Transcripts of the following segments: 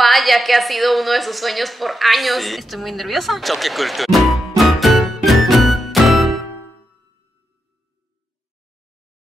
Vaya que ha sido uno de sus sueños por años. Sí. Estoy muy nerviosa. Choque cultural.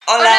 Hola amigos,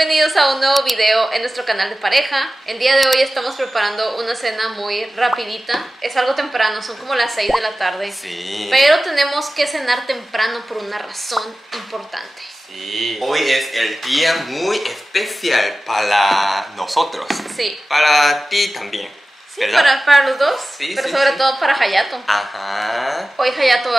bienvenidos a un nuevo video en nuestro canal de pareja. El día de hoy estamos preparando una cena muy rapidita. Es algo temprano, son como las 6 de la tarde. Sí. Pero tenemos que cenar temprano por una razón importante. Sí. Hoy es el día muy especial para nosotros. Sí. Para ti también. Sí, ¿verdad? para, para los dos, Sí, pero sí, sobre sí. todo para Hayato. Ajá. Hoy Hayato va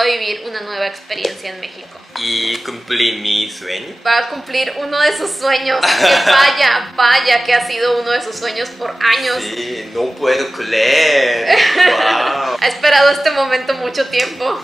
a vivir una nueva experiencia en México. Y cumplí mi sueño. Va a cumplir uno de sus sueños. Que vaya, vaya, que ha sido uno de sus sueños por años. Sí, no puedo creer. wow. Ha esperado este momento mucho tiempo.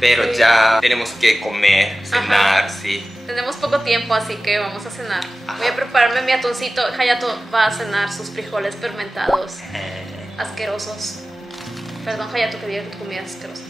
Pero ya tenemos que comer, cenar, sí. Tenemos poco tiempo, así que vamos a cenar. Ajá. Voy a prepararme mi atuncito. Hayato va a cenar sus frijoles fermentados Eh, asquerosos. Perdón, Hayato, que diga que tu comida es asquerosa.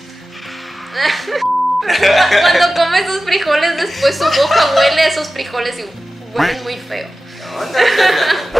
Cuando come sus frijoles, después su boca huele a esos frijoles y huelen muy feo.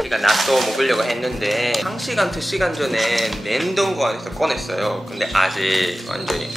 제가纳豆먹으려고 했는데 1시간, 2시간 전에 냉동고 안에서 꺼냈어요 근데 아직 완전히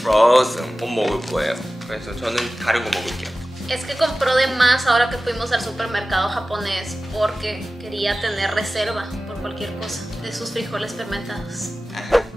frozen 못 먹을 거예요 그래서 저는 다른 거 먹을게요 es que compró de más ahora que fuimos al supermercado japonés porque quería tener reserva por cualquier cosa de sus frijoles fermentados.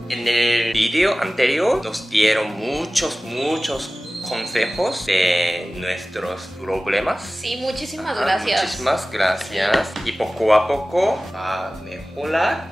En el video anterior nos dieron muchos, muchos consejos de nuestros problemas. Sí, muchísimas Ajá, gracias. Muchísimas gracias. Y poco a poco va a mejorar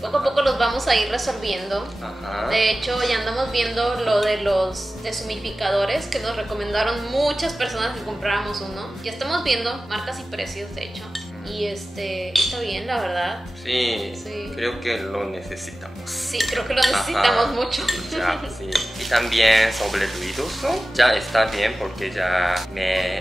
Poco a poco los vamos a ir resolviendo. Ajá. De hecho, ya andamos viendo lo de los deshumificadores que nos recomendaron muchas personas que compráramos uno. Ya estamos viendo marcas y precios, de hecho. Y este, está bien, la verdad. Sí, Sí. creo que lo necesitamos Sí, creo que lo necesitamos Ajá. mucho. Ya, sí. Y también sobre el ruidoso, ya está bien porque ya me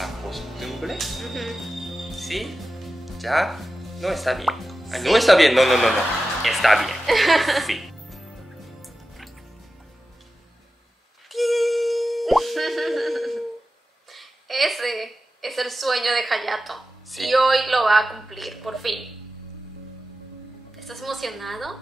acostumbré. Sí, ya no está bien. Ay, no está bien, no, no, no, no. Está bien. Sí. Ese es el sueño de Hayato. Sí. Y hoy lo va a cumplir, por fin. ¿Estás emocionado?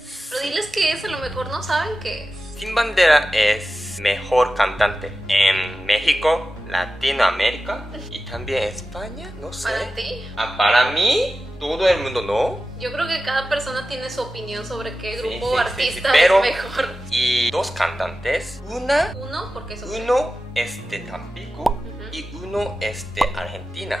Pero diles qué es, a lo mejor no saben qué es. Sin Bandera es mejor cantante en México, Latinoamérica y también España, no sé. Para ti. Ah, para mí, todo el mundo no. Yo creo que cada persona tiene su opinión sobre qué grupo sí, sí, artista sí, pero- es mejor. Y dos cantantes, una, Uno, porque es uno es de Tampico y uno es de Argentina.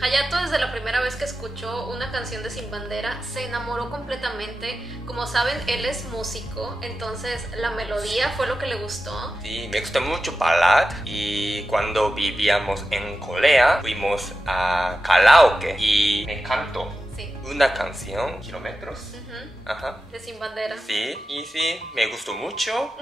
Hayato desde la primera vez que escuchó una canción de Sin Bandera se enamoró completamente. Como saben, él es músico, entonces la melodía fue lo que le gustó. Sí, me gusta mucho ballad y cuando vivíamos en Corea fuimos a karaoke y me cantó Sí. Una canción, Kilómetros. Ujú, Ajá. De Sin Bandera. Sí, y sí, me gustó mucho.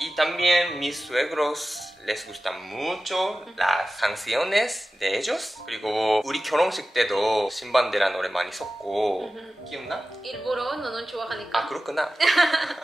Y también mis suegros les gustan mucho las canciones de ellos. 그리고 우리 결혼식 때도 신반대라 노래 많이 썼고 기억나? 일부러 너는 좋아하니까. 아 그렇구나.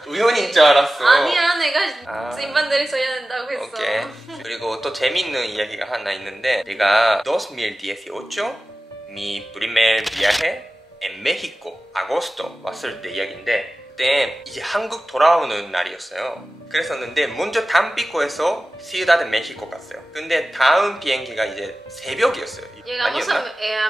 우연인 줄 알았어. 아니야, 내가 아. Sin Bandera 써야 된다고 했어. 오케이. 그리고 또 재밌는 이야기가 하나 있는데 내가 2018 mi primer viaje en México agosto 왔을 때 이야기인데 그때 이제 한국 돌아오는 날이었어요. 그랬었는데 먼저 tampico에서 Ciudad de México 갔어요. 근데 다음 비행기가 이제 새벽이었어요. Llegamos 아니었나? a, eh, a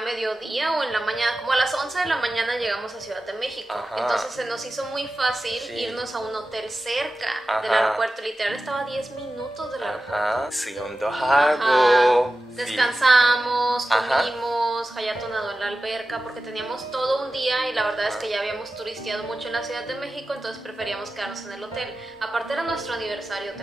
mediodía o en la mañana, como a las 11 de la mañana llegamos a Ciudad de México. Ajá. Entonces se nos hizo muy fácil Sí. irnos a un hotel cerca del Ajá. aeropuerto. Literal estaba a 10 minutos del aeropuerto. 아하, 수영도 Ajá. 하고 Descansamos, Ajá. comimos, Hayato nadó en la alberca porque teníamos todo un día y la verdad es que ya habíamos turisteado mucho en la Ciudad de México, entonces preferíamos quedarnos en el hotel. Aparte era nuestro aniversario, ¿te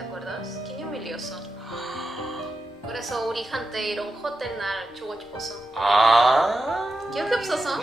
acuerdas? Qué humilioso. 그래서 우리 한때 이런 호텔 날 주고 싶었어. 아 기억이 없어서?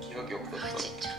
기억이 없었어. Ay, chicha.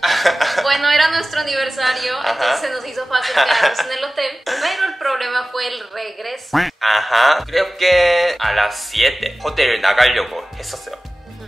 Bueno, era nuestro aniversario, Ajá. entonces se nos hizo fácil quedarnos en el hotel, pero el problema fue el regreso. 아하, creo que a las 7 호텔을 나가려고 했었어요.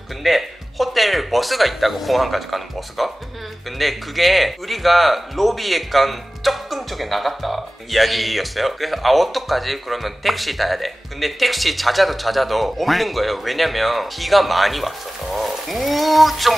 근데 호텔 버스가 있다고 공항까지 가는 버스가. Ujú. 근데 그게 우리가 로비에 간 조금 쪽에 나갔다 이야기였어요. 그래서 아 어떡하지? 그러면 택시 타야 돼. 근데 택시 찾아도 찾아도 없는 거예요. 왜냐면 비가 많이 왔어서 우좀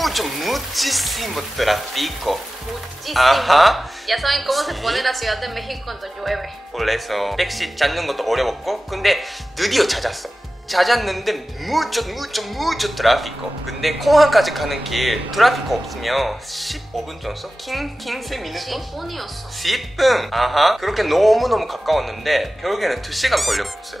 mucho, muchísimo tráfico. Muchísimo. Ajá. Ya saben cómo se pone la Ciudad de México cuando llueve. 그래서 택시 찾는 것도 어려웠고 근데 드디어 찾았어. 찾았는데 mucho, mucho, mucho tráfico. 근데 공항까지 가는 길 트래픽 없으면 15분 정도? 킹, 15 minutos? 10분이었어. 10분! 아하. 그렇게 너무너무 가까웠는데 결국에는 2시간 걸렸어요.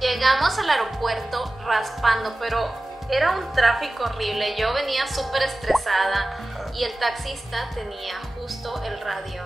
Llegamos al aeropuerto raspando, pero era un tráfico horrible. Yo venía súper estresada y el taxista tenía justo el radio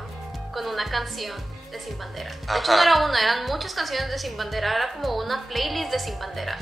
con una canción de Sin Bandera. De hecho, no era una, eran muchas canciones de Sin Bandera. Era como una playlist de Sin Bandera.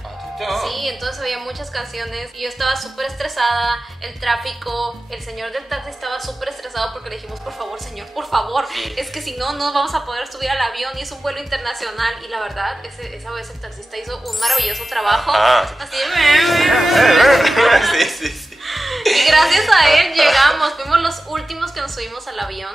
Sí, entonces había muchas canciones y yo estaba súper estresada, el tráfico, el señor del taxi estaba súper estresado porque le dijimos, por favor, señor, por favor, es que si no, no vamos a poder subir al avión y es un vuelo internacional. Y la verdad, ese, esa vez el taxista hizo un maravilloso trabajo. Ah. Así, sí, sí, sí. Y gracias a él llegamos, fuimos los últimos que nos subimos al avión.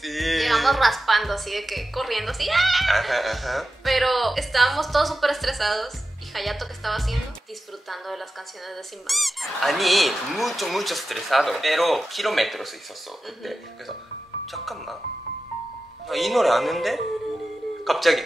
Sí. Llegamos raspando, así de que corriendo, así. Ah". Ajá, ajá. Pero estábamos todos súper estresados Y Hayato, ¿qué estaba haciendo? Disfrutando de las canciones de Sin Bandera. 아니 mucho mucho estresado pero 킬로metros 있었어 그때 그래서 잠깐만 나 이 노래 아는데 갑자기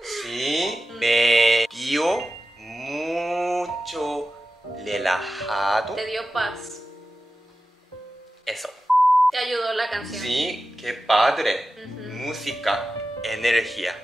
si me dio mucho relajado Te dio paz. eso Te ayudó la canción. sí qué padre música energía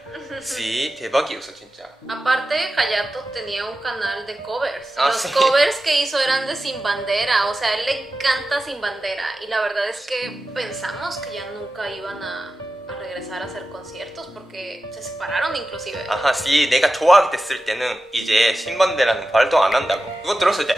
sí 대박이었어 진짜 Aparte, Hayato tenía un canal de covers. Ah, Los sí. covers que hizo eran de Sin Bandera. O sea, a él le encanta Sin Bandera. Y la verdad es que pensamos que ya nunca iban a, a regresar a hacer conciertos porque se separaron inclusive. 아하, 씨, 내가 좋아하게 됐을 때는 이제 신반대라는 활동 안 한다고. 그거 들었을 때,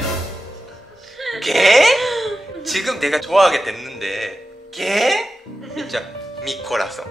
개? 지금 내가 좋아하게 됐는데, 개? 진짜 미코라서.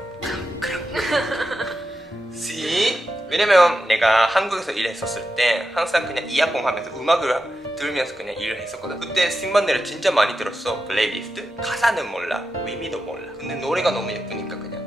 씨? 왜냐면 내가 한국에서 일했었을 때 항상 그냥 이어폰 하면서 음악을 들으면서 그냥 일을 했었거든. 그때 신반대를 진짜 많이 들었어. 플레이리스트. 가사는 몰라. 의미도 몰라. 근데 노래가 너무 예쁘니까 그냥.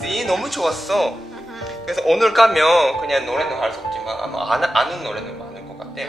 씨, 너무 좋았어. 그래서 오늘 가면 그냥 노래는 할 수 없지만 아마 아는, 노래는 많을 것 같아.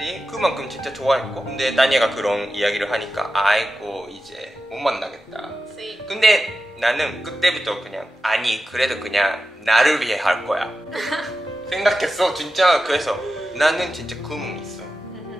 씨, 그만큼 진짜 좋아했고. 근데 따니가 그런 이야기를 하니까 아이고 이제 못 만나겠다. Sí. 근데 나는 그때부터 그냥 아니 그래도 그냥 나를 위해 할 거야. 생각했어 진짜 그래서 나는 진짜 꿈이 있어.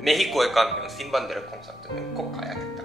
메히코에 가면 신반데르 콘서트는 꼭 가야겠다.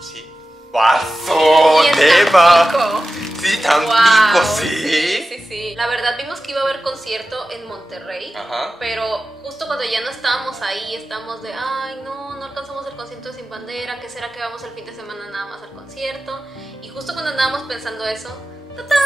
씨 왔어 Y en 대박. Sí, Tampico, Wow, sí. sí, sí. La verdad vimos que iba a haber concierto en Monterrey, Ajá. pero justo cuando ya no estábamos ahí, estamos de, ay, no, no alcanzamos el concierto de Sin Bandera, ¿qué será que vamos el fin de semana nada más al concierto? Y justo cuando andábamos pensando eso, ¡tatán!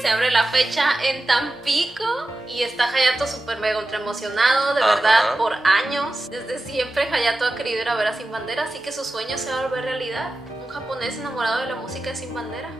se abre la fecha en Tampico y está Hayato súper mega ultra emocionado, de Ajá. verdad, por años. Desde siempre Hayato ha querido ir a ver a Sin Bandera, así que su sueño se va a volver realidad. Un japonés enamorado de la música de Sin Bandera.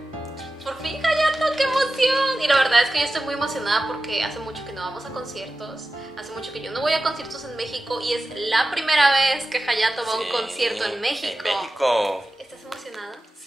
Por fin, Hayato, qué emoción. Y la verdad es que yo estoy muy emocionada porque hace mucho que no vamos a conciertos. Hace mucho que yo no voy a conciertos en México y es la primera vez que Hayato va a un Sí, concierto en México. En México.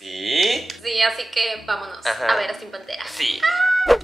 Sí. Sí, así que vámonos Ajá. a ver a Sin Bandera. Sí.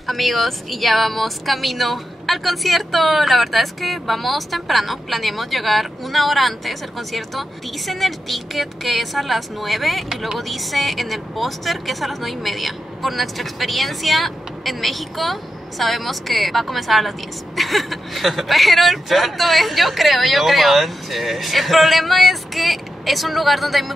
Amigos, y ya vamos camino al concierto. La verdad es que vamos temprano. Planeamos llegar una hora antes del concierto. Dice en el ticket que es a las 9 y luego dice en el póster que es a las 9 y media. Por nuestra experiencia en México, sabemos que va a comenzar a las 10. Pero el punto es, yo creo, yo creo. manches. El problema es que es un lugar donde hay muy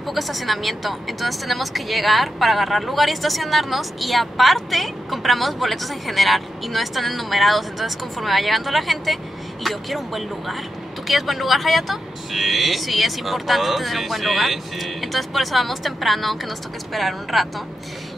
poco estacionamiento. Entonces tenemos que llegar para agarrar lugar y estacionarnos. Y aparte, compramos boletos en general y no están enumerados. Entonces, conforme va llegando la gente, y yo quiero un buen lugar. ¿Tú quieres buen lugar, Hayato? Sí. Sí, es importante Ajá, tener sí, un buen sí, lugar. sí. Entonces, por eso vamos temprano, aunque nos toque esperar un rato.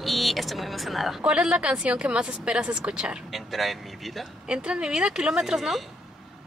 Y estoy muy emocionada. ¿Cuál es la canción que más esperas escuchar? ¿Entra en mi vida? Entra en mi vida, kilómetros, ¿no?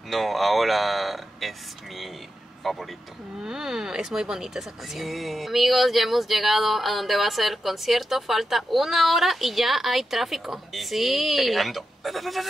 No, ahora es mi favorito. Mm, es muy bonita esa canción. Sí. Amigos, ya hemos llegado a donde va a ser el concierto. Falta una hora y ya hay tráfico. Y Sí.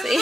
Sí.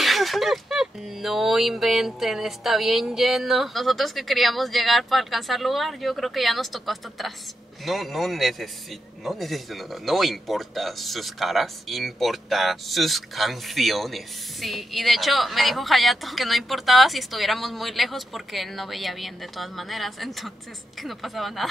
No inventen, está bien lleno. Nosotros que queríamos llegar para alcanzar lugar, yo creo que ya nos tocó hasta atrás. No, no necesito, no necesito, no, no, no importa sus caras, importa sus canciones. Sí, y de hecho me dijo Hayato que no importaba si estuviéramos muy lejos porque él no veía bien de todas maneras, entonces que no pasaba nada.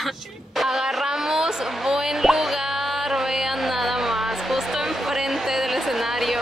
Agarramos buen lugar, vean nada más, justo enfrente del escenario.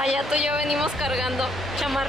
Hayato y yo venimos cargando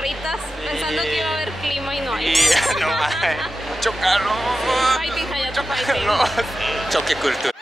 chamarritas pensando que iba a haber clima y no hay. Y no hay mucho calor. Fighting, Hayato, fighting. Choque cultural.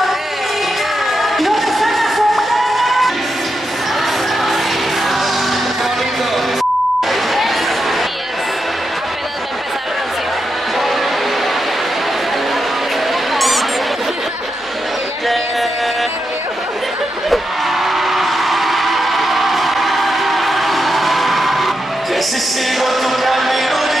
Sigo tu camino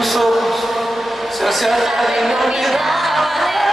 tus ojos se hace la inolvidable. Ay,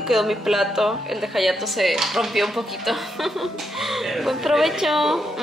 rico quedó mi plato. El de Hayato se rompió un poquito. Buen provecho.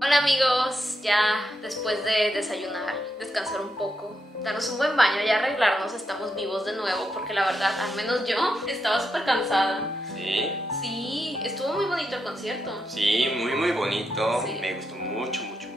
Hola amigos, ya después de desayunar, descansar un poco, darnos un buen baño y arreglarnos, estamos vivos de nuevo porque la verdad, al menos yo, estaba súper cansada. Sí, Sí, estuvo muy bonito el concierto. sí, muy, muy bonito. Sí. Me gustó mucho, mucho.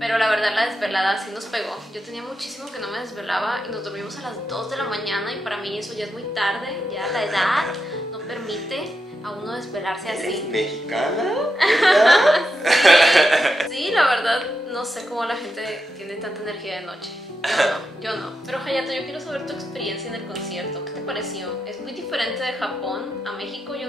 Pero la verdad la desvelada sí nos pegó. Yo tenía muchísimo que no me desvelaba y nos dormimos a las 2 de la mañana y para mí eso ya es muy tarde, ya la edad no permite a uno desvelarse así. mexicana? Sí, la verdad no sé cómo la gente tiene tanta energía de noche. Yo no, yo no. Pero Hayato, yo quiero saber tu experiencia en el concierto. ¿Qué te pareció? ¿Es muy diferente de Japón a México? Yo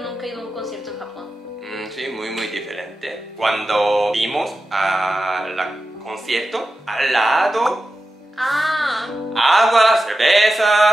nunca he ido a un concierto en Japón. Mm, sí, muy, muy diferente. Cuando vimos al concierto, al lado Ah, agua, cerveza,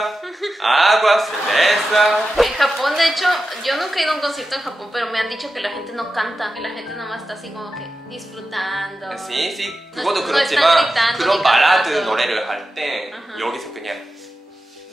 agua, cerveza. en Japón, de hecho, yo nunca he ido a un concierto en Japón, pero me han dicho que la gente no canta, que la gente nomás está así como que disfrutando. Sí, sí. No- 그것도 no 그렇지만 están gritando 그런 ni 발라드 cantando. 노래를 할 때 아하. 여기서 그냥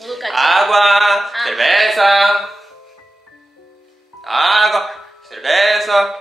Modo caché. agua, cerveza, agua, cerveza,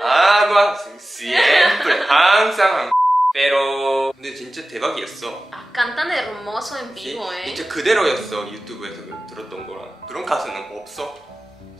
Agua, siempre, 항상. pero 근데 진짜 대박이었어. Ah, cantan hermoso en 시- vivo, eh. 진짜 그대로였어 유튜브에서 그- 들었던 거랑 그런 가수는 없어.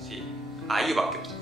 시- 아이유밖에 없어.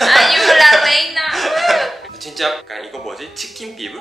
Ayu, la reina. 진짜 약간 이거 뭐지? 치킨 피부?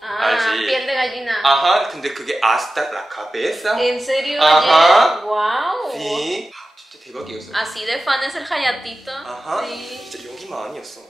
Ah, 알지. piel de gallina. 아하 근데 그게 아스타 라 카베사? ¿En serio? Ajá. Wow. 시 아, 진짜 대박이었어. Así de fan es el Hayatito. 아하 Sí. 진짜 여기만 아니었어.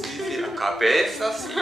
Sí, la cabeza, sí.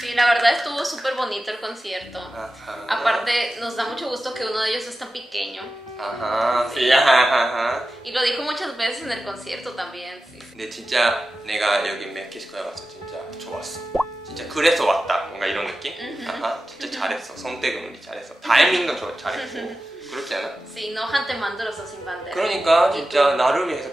Sí, la verdad estuvo súper bonito el concierto. Ajá. Aparte, nos da mucho gusto que uno de ellos es tan pequeño. 아하, sí, ajá, ajá. Y lo dijo muchas veces en el concierto también, sí. 근데 진짜 내가 여기 멕시코에 와서 진짜 좋았어. 진짜 그래서 왔다. 뭔가 이런 느낌? 아하, 진짜 잘했어. 손대금이 잘했어. 타이밍도 좋 잘했고. 그렇지 않아? Sí, no jante mandoroso sin bandera. 그러니까 진짜 나를 위해서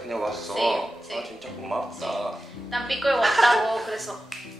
그냥 왔어. Sí, sí. 아 진짜 고맙다. Tampico de Guatago, 그래서.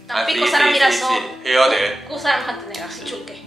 아, Tampico, sí, Sara sí, sí, Mirasol. sí. 해야 돼. Kusaram Jantenega, chuque.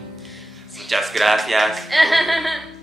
Muchas gracias.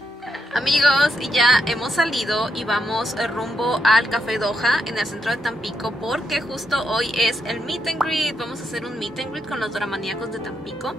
Amigos, y ya hemos salido y vamos rumbo al Café Doha en el centro de Tampico porque justo hoy es el meet and greet. Vamos a hacer un meet and greet con los dramaníacos de Tampico.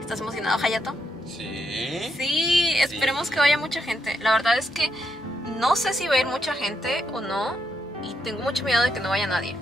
¿Estás emocionado, Hayato? Sí. Sí, esperemos que vaya mucha gente. La verdad es que no sé si va a ir mucha gente o no y tengo mucho miedo de que no vaya nadie.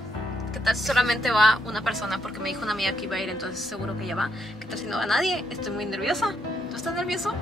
¿Qué tal si solamente va una persona? Porque me dijo una amiga que iba a ir, entonces seguro que ya va. ¿Qué tal si no va nadie? Estoy muy nerviosa. ¿Tú estás nervioso?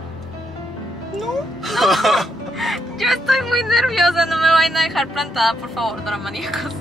No. No. Yo estoy muy nerviosa. No me vayan a dejar plantada, por favor, dramaníacos.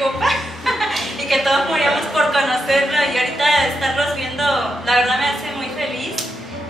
y que todos moríamos por conocerlo. Y ahorita estarlos viendo, la verdad me hace muy feliz.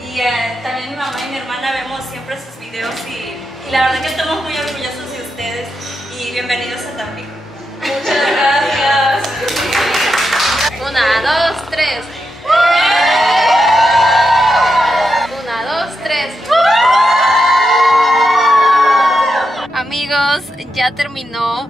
Y eh, también mi mamá y mi hermana vemos siempre sus videos y, y la verdad que estamos muy orgullosos de ustedes. Y bienvenidos a Tampico.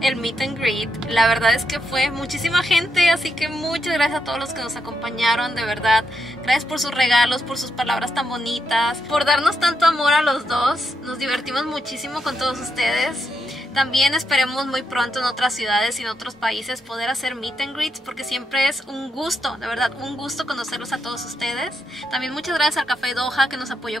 El meet and greet. La verdad es que fue muchísima gente, así que muchas gracias a todos los que nos acompañaron, de verdad. Gracias por sus regalos, por sus palabras tan bonitas, por darnos tanto amor a los dos. Nos divertimos muchísimo con todos ustedes. También esperemos muy pronto en otras ciudades y en otros países poder hacer meet and greets porque siempre es un gusto, de verdad, un gusto conocerlos a todos ustedes. También muchas gracias al Café Doha que nos apoyó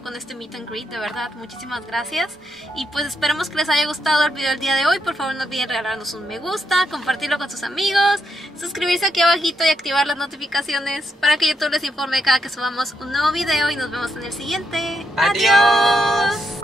con este meet and greet, de verdad, muchísimas gracias. Y pues esperemos que les haya gustado el video del día de hoy. Por favor no olviden regalarnos un me gusta, compartirlo con sus amigos, suscribirse aquí abajito y activar las notificaciones para que YouTube les informe cada que subamos un nuevo video y nos vemos en el siguiente. Adiós.